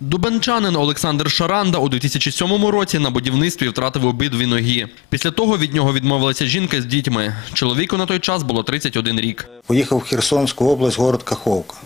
Дубенчанин Олександр Шаранда у 2007 році на будівництві втратив обидві ноги. Після того від нього відмовилася жінка з дітьми. Чоловіку на той час було 31 рік. Поїхав в Херсонську область, город Каховка.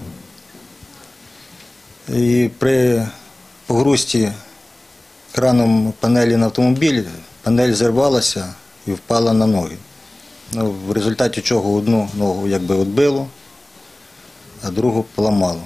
І при погрузці краном панелі на автомобіль панель зірвалася і впала на ноги. Ну, в результаті чого одну ногу якби відбило, а другу поламало.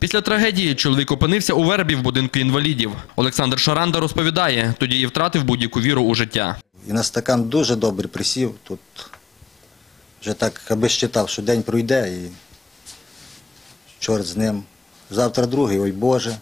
Після трагедії чоловік опинився у вербі в будинку інвалідів. Олександр Шаранда розповідає, тоді і втратив будь-яку віру у життя. І на стакан дуже добре присів. Тут вже так, аби щитав, що день пройде і чорт з ним. Завтра другий, ой Боже.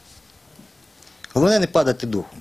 Головне не падати духом.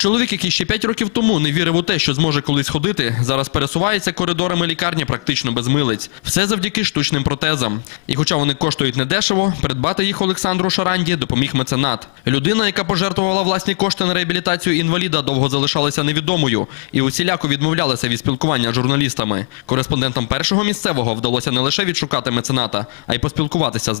Чоловік, який ще 5 років тому не вірив у те, що зможе колись ходити, зараз пересувається коридорами лікарні практично без милиць. Все завдяки штучним протезам. І хоча вони коштують недешево, придбати їх Олександру Шаранді допоміг меценат. Людина, яка пожертвувала власні кошти на реабілітацію інваліда, довго залишалася невідомою і усіляко відмовлялася від спілкування з журналістами. Кореспондентам першого місцевого вдалося не лише відшукати мецената, а й поспілкуватися з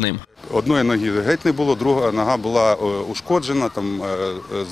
ним. Одної ноги геть не було, друга нога була е, ушкоджена, там е, е,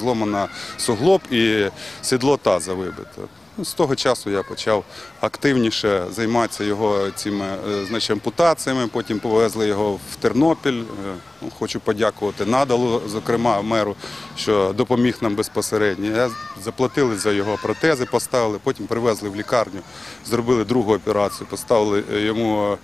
суглоб і сідло таза вибите. Ну, З того часу я почав активніше займатися його цими е, значить, ампутаціями. Потім повезли його в Тернопіль. Е, ну, Хочу подякувати Надалу, зокрема меру, що допоміг нам безпосередньо. Заплатили за його протези, поставили, потім привезли в лікарню, зробили другу операцію, поставили йому.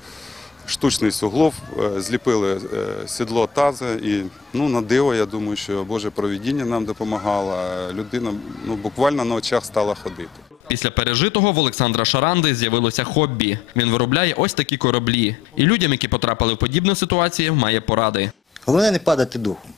Штучний суглов, е, зліпили е, сідло таза і ну, на диво, я думаю, що Боже провідіння нам допомагало. Людина ну, буквально на очах стала ходити. Після пережитого в Олександра Шаранди з'явилося хобі. Він виробляє ось такі кораблі. І людям, які потрапили в подібну ситуацію, має поради. Головне не падати духом.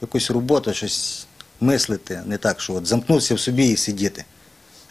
Якусь роботу, щось мислити, не так, що от замкнутися в собі і сидіти,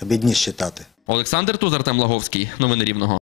аби дні щитати. Олександр Тузар Артем Лаговський. Новини Рівного.